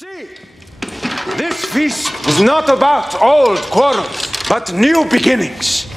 See, this feast is not about old quarrels, but new beginnings.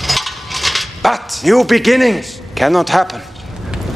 But new beginnings cannot happen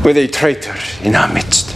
with a traitor in our midst.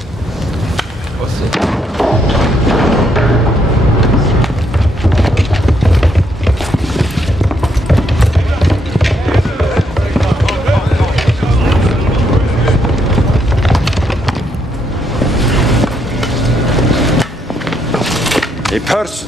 A person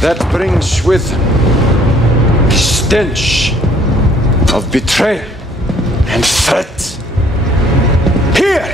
that brings with the stench of betrayal and threat. Here,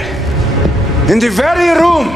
in the very room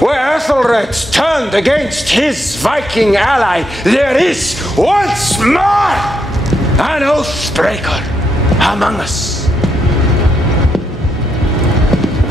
where Ethelred turned against his Viking ally, there is once more an oathbreaker among us.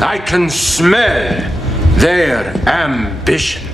I can smell their ambition.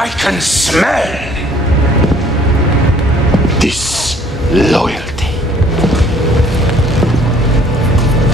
I can smell disloyalty.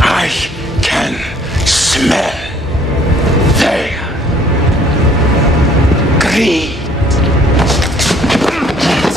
I can smell their greed.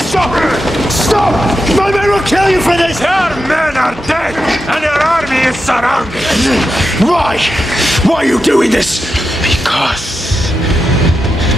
Stop! Stop! My men will kill you for this! Your men are dead, and your army is surrounded. Why? Why are you doing this? Because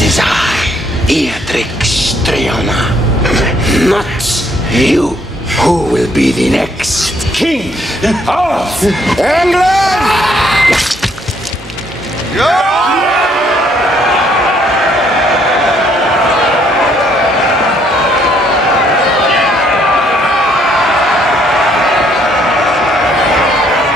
it I, not you, who will be the next king of England!